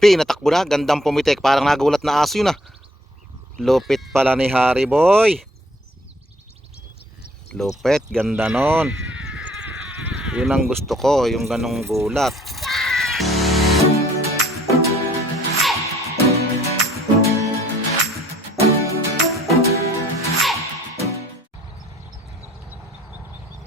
Pinatakbo na, gandang pumitek, parang nagulat na aso yun ah. Lupit pala ni Harry Boy. Lupit, ganda nun. Yun ang gusto ko, yung ganong gulat.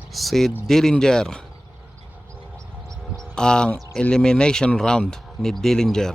Si Dillinger ang elimination round ni Dillinger.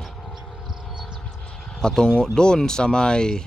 Patungo doon sa may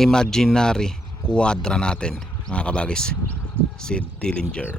imaginary quadra natin mga kabagis si Dillinger.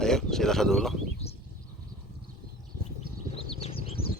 Ayun sila sa dulo.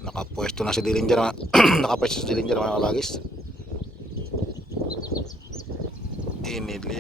Nakapwesto na si Dillinger nakapwesto si Dillinger mga kabagis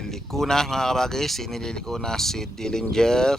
inililiko na mga kabagis inililiko na si Dillinger.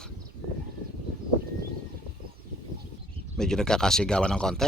Medyo nagkakasigawan ng konti.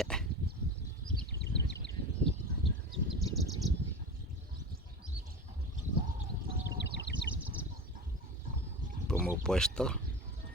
Pumupwesto.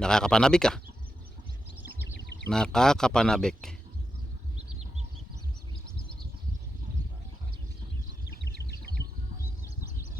Nakakapanabik ka. Nakakapanabik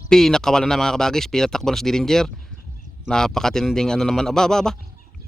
pinakawalan na mga kabagis pinatakbo na si Dillinger. Napakatinding ano naman. Aba aba aba.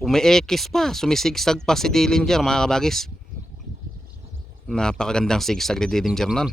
Umiekis pa. Sumisigsag pa si Dillinger mga kabagis napakagandang sigsag ni Dillinger nun.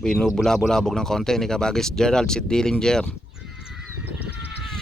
Binubula-bulabog ng konti ni kabagis Gerald si Dillinger.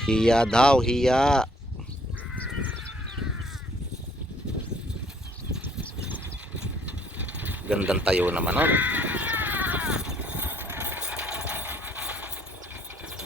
Hiya daw hiya. Gandang tayo naman oh.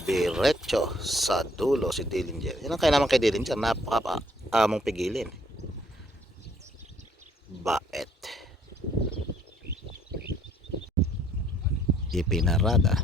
Diretso sa dulo si Dillinger. Yan ang kaya naman kay Dillinger, napaka among pigilin. Bait. Ipinarada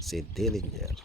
si Dillinger.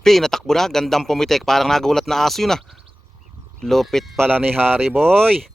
Pinatakbo na, gandang pumitek, parang nagulat na aso yun ah. Lupit pala ni Harry Boy.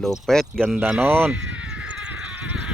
Lupit, ganda nun.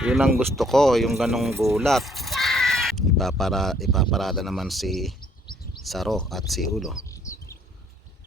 Yun ang gusto ko, yung ganong gulat. Ipapara, ipaparada naman si Saro at si Ulo.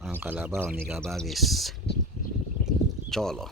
Ang kalabaw ni Gabagis. Cholo.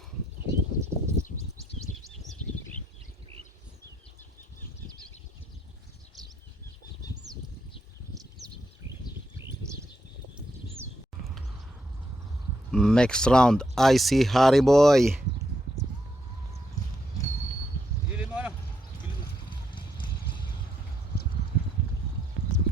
Next round, I see Harry Boy. Gilid mo ano? Gilid mo.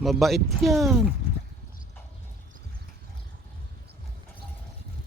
Mabait yan.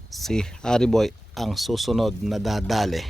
Si Harry Boy ang susunod na dadali.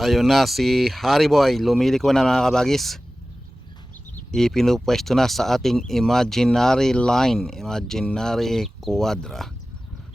Ayun na si Harry Boy, lumiliko na mga kabagis. Ipinupwesto na sa ating imaginary line, imaginary quadra.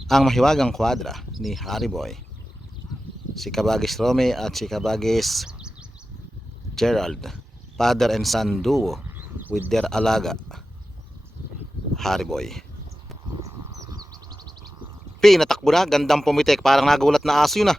Ang mahiwagang quadra ni Harry Boy. Si Kabagis Rome at si Kabagis Gerald, father and son duo with their alaga, Harry Boy. Pinatakbo na, gandang pumitek, parang nagulat na aso yun ah.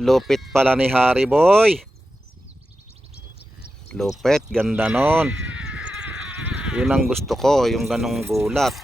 Lupit pala ni Harry Boy. Lupit, ganda nun. Yun ang gusto ko, yung ganong gulat.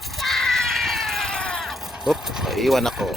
Oop, iwan ako.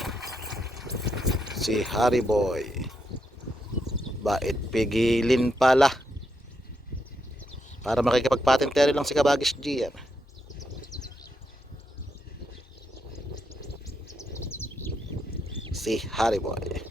Si Harry Boy. Bait pigilin pala. Para makikipagpatinteri lang si Kabagis G yan. Si Harry Boy.